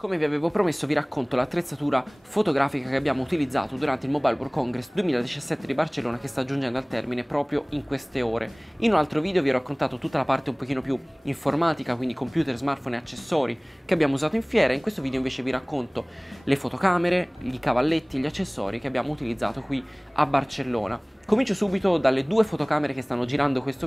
Come vi avevo promesso vi racconto l'attrezzatura fotografica che abbiamo utilizzato durante il Mobile World Congress 2017 di Barcellona che sta giungendo al termine proprio in queste ore. In un altro video vi ho raccontato tutta la parte un pochino più informatica, quindi computer, smartphone e accessori che abbiamo usato in fiera, in questo video invece vi racconto le fotocamere, i cavalletti, gli accessori che abbiamo utilizzato qui a Barcellona. Comincio subito dalle due fotocamere che stanno girando questo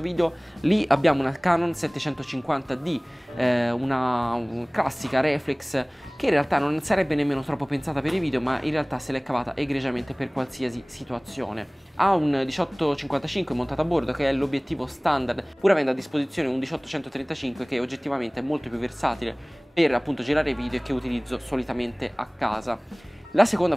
video, lì abbiamo una Canon 750D, eh, una classica reflex che in realtà non sarebbe nemmeno troppo pensata per i video ma in realtà se l'è cavata egregiamente per qualsiasi situazione. Ha un 1855 montato a bordo che è l'obiettivo standard pur avendo a disposizione un 1835 che oggettivamente è molto più versatile per appunto girare video e che utilizzo solitamente a casa. La seconda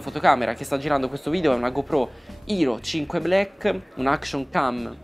fotocamera che sta girando questo video è una GoPro Hero 5 Black, un action cam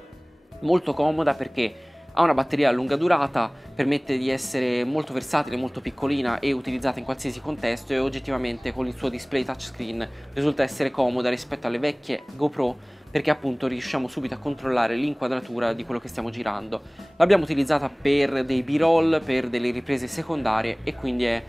molto comoda perché ha una batteria a lunga durata, permette di essere molto versatile, molto piccolina e utilizzata in qualsiasi contesto e oggettivamente con il suo display touchscreen risulta essere comoda rispetto alle vecchie GoPro perché appunto riusciamo subito a controllare l'inquadratura di quello che stiamo girando. L'abbiamo utilizzata per dei b-roll, per delle riprese secondarie e quindi è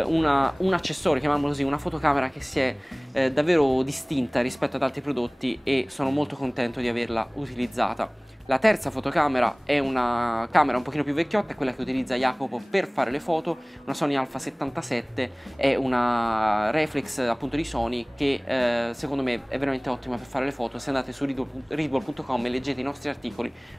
una, un accessorio, chiamiamolo così, una fotocamera che si è eh, davvero distinta rispetto ad altri prodotti e sono molto contento di averla utilizzata. La terza fotocamera è una camera un pochino più vecchiotta, quella che utilizza Jacopo per fare le foto, una Sony Alpha 77, è una reflex appunto di Sony che eh, secondo me è veramente ottima per fare le foto, se andate su readwall.com e leggete i nostri articoli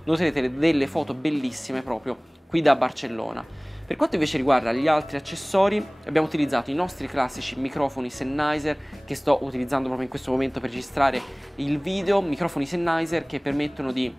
noterete delle foto bellissime proprio qui da Barcellona. Per quanto invece riguarda gli altri accessori, abbiamo utilizzato i nostri classici microfoni Sennheiser che sto utilizzando proprio in questo momento per registrare il video, microfoni Sennheiser che permettono di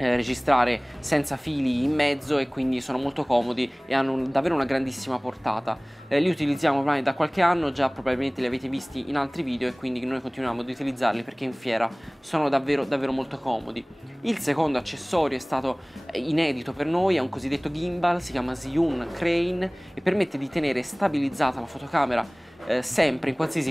eh, registrare senza fili in mezzo e quindi sono molto comodi e hanno davvero una grandissima portata. Eh, li utilizziamo ormai da qualche anno, già probabilmente li avete visti in altri video e quindi noi continuiamo ad utilizzarli perché in fiera sono davvero davvero molto comodi. Il secondo accessorio è stato eh, inedito per noi, è un cosiddetto gimbal, si chiama Zhiyun Crane e permette di tenere stabilizzata la fotocamera eh, sempre in qualsiasi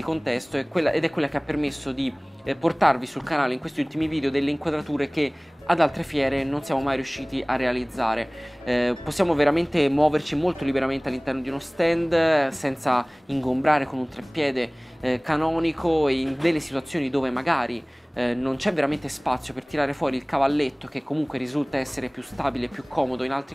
contesto ed è quella che ha permesso di eh, portarvi sul canale in questi ultimi video delle inquadrature che ad altre fiere non siamo mai riusciti a realizzare. Eh, possiamo veramente muoverci molto liberamente all'interno di uno stand senza ingombrare con un treppiede eh, canonico e in delle situazioni dove magari eh, non c'è veramente spazio per tirare fuori il cavalletto che comunque risulta essere più stabile e più comodo in altri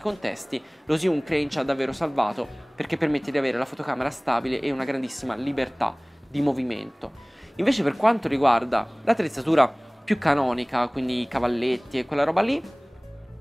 contesti, lo Zoom Crane ci ha davvero salvato perché permette di avere la fotocamera stabile e una grandissima libertà di movimento. Invece per quanto riguarda l'attrezzatura più canonica, quindi i cavalletti e quella roba lì,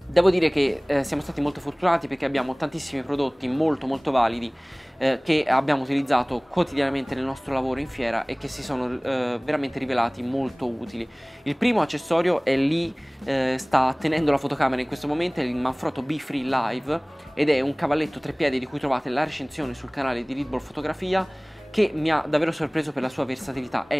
devo dire che eh, siamo stati molto fortunati perché abbiamo tantissimi prodotti molto molto validi eh, che abbiamo utilizzato quotidianamente nel nostro lavoro in fiera e che si sono eh, veramente rivelati molto utili. Il primo accessorio è lì, eh, sta tenendo la fotocamera in questo momento, è il Manfrotto B-Free Live ed è un cavalletto tre piedi di cui trovate la recensione sul canale di Readball Fotografia che mi ha davvero sorpreso per la sua versatilità. È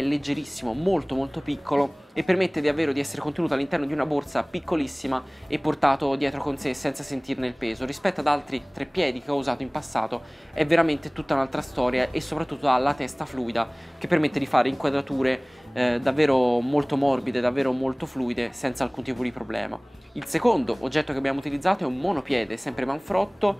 leggerissimo, molto molto piccolo e permette davvero di essere contenuto all'interno di una borsa piccolissima e portato dietro con sé senza sentirne il peso. Rispetto ad altri tre piedi che ho usato in passato è veramente tutta un'altra storia e soprattutto ha la testa fluida che permette di fare inquadrature eh, davvero molto morbide, davvero molto fluide senza alcun tipo di problema. Il secondo oggetto che abbiamo utilizzato è un monopiede, sempre manfrotto.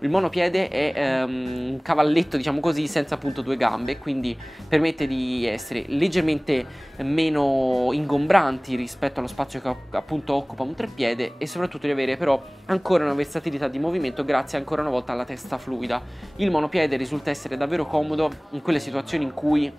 Il monopiede è ehm, un cavalletto, diciamo così, senza appunto due gambe, quindi permette di essere leggermente meno ingombranti rispetto allo spazio che appunto occupa un treppiede e soprattutto di avere però ancora una versatilità di movimento grazie ancora una volta alla testa fluida. Il monopiede risulta essere davvero comodo in quelle situazioni in cui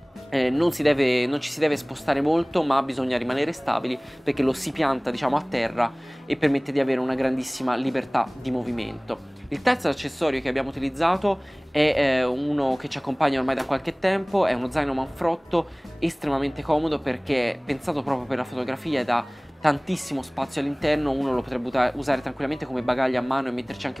eh, non, deve, non, ci si deve spostare molto ma bisogna rimanere stabili perché lo si pianta diciamo a terra e permette di avere una grandissima libertà di movimento. Il terzo accessorio che abbiamo utilizzato è eh, uno che ci accompagna ormai da qualche tempo, è uno zaino manfrotto estremamente comodo perché è pensato proprio per la fotografia ed ha tantissimo spazio all'interno, uno lo potrebbe usare tranquillamente come bagaglio a mano e metterci anche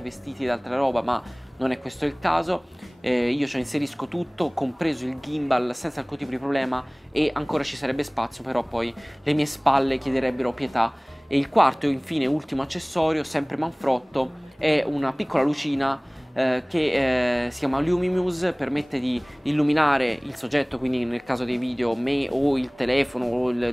vestiti ed altra roba, ma non è questo il caso. Eh, io ci inserisco tutto, compreso il gimbal, senza alcun tipo di problema e ancora ci sarebbe spazio, però poi le mie spalle chiederebbero pietà. E il quarto e infine ultimo accessorio, sempre manfrotto, è una piccola lucina eh, che eh, si chiama Lumimuse, permette di illuminare il soggetto, quindi nel caso dei video me o il telefono o il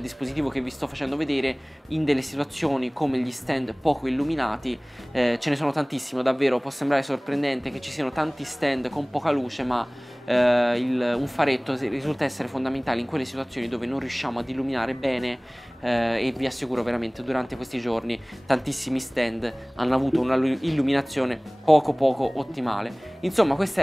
dispositivo che vi sto facendo vedere in delle situazioni come gli stand poco illuminati, eh, ce ne sono tantissimo, davvero può sembrare sorprendente che ci siano tanti stand con poca luce, ma eh, il, un faretto risulta essere fondamentale in quelle situazioni dove non riusciamo ad illuminare bene eh, e vi assicuro veramente durante questi giorni tantissimi stand hanno avuto una illuminazione poco poco ottimale. Insomma questa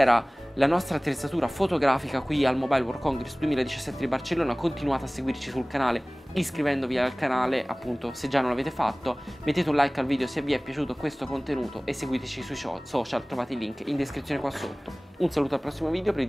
era la nostra attrezzatura fotografica qui al Mobile World Congress 2017 di Barcellona, continuate a seguirci sul canale iscrivendovi al canale appunto se già non l'avete fatto, mettete un like al video se vi è piaciuto questo contenuto e seguiteci sui social, trovate il link in descrizione qua sotto. Un saluto al prossimo video per il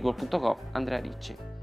Andrea Ricci.